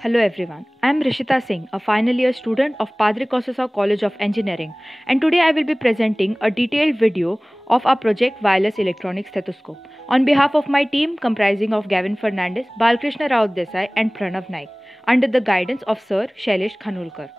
Hello everyone. I am Rishita Singh, a final year student of Padre Conceicao College of Engineering, and today I will be presenting a detailed video of our project Wireless Electronic Stethoscope on behalf of my team comprising of Gavin Fernandes, Balkrishna Raut Dessai and Pranav Naik under the guidance of Sir Shailesh Khanolkar.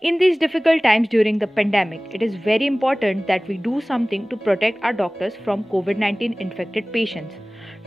In these difficult times during the pandemic, it is very important that we do something to protect our doctors from COVID 19 infected patients.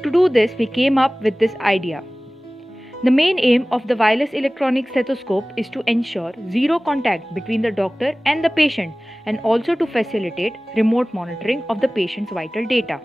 To do this, we came up with this idea the main aim of the wireless electronic stethoscope is to ensure zero contact between the doctor and the patient and also to facilitate remote monitoring of the patient's vital data.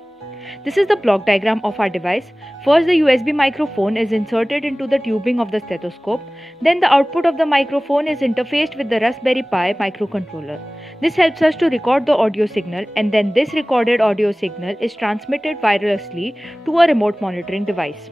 This is the block diagram of our device. First, the USB microphone is inserted into the tubing of the stethoscope. Then, the output of the microphone is interfaced with the Raspberry Pi microcontroller. This helps us to record the audio signal, and then this recorded audio signal is transmitted wirelessly to a remote monitoring device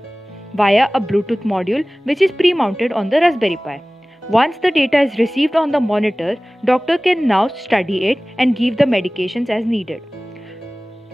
via a Bluetooth module which is pre-mounted on the Raspberry Pi. Once the data is received on the monitor, doctor can now study it and give the medications as needed.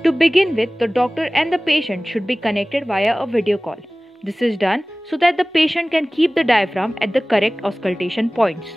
To begin with, the doctor and the patient should be connected via a video call. This is done so that the patient can keep the diaphragm at the correct auscultation points.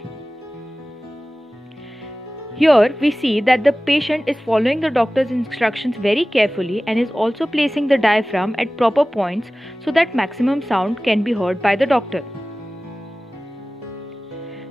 Here we see that the patient is following the doctor's instructions very carefully and is also placing the diaphragm at proper points so that maximum sound can be heard by the doctor.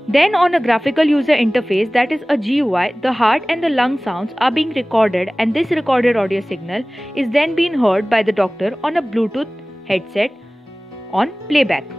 Then on a graphical user interface that is a GUI, the heart and the lung sounds are being recorded and this recorded audio signal is then being heard by the doctor on a Bluetooth headset on playback.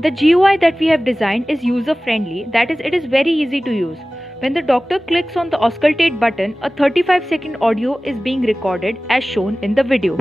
The GUI that we have designed is user friendly, that is, it is very easy to use. When the doctor clicks on the auscultate button, a 35 second audio is being recorded as shown in the video.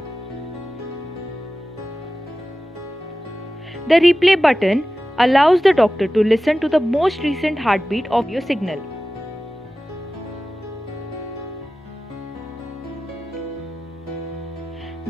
The replay button allows the doctor to listen to the most recent heartbeat of your signal.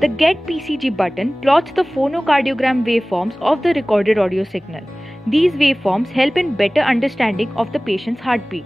The Get PCG button plots the phonocardiogram waveforms of the recorded audio signal. These waveforms help in better understanding of the patient's heartbeat.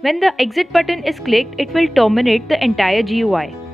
When the exit button is clicked, it will terminate the entire GUI.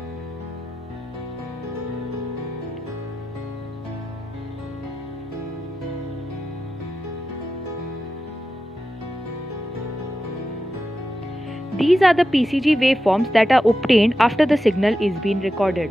These are the PCG waveforms that are obtained after the signal is being recorded.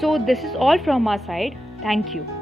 So this is all from our side. Thank you.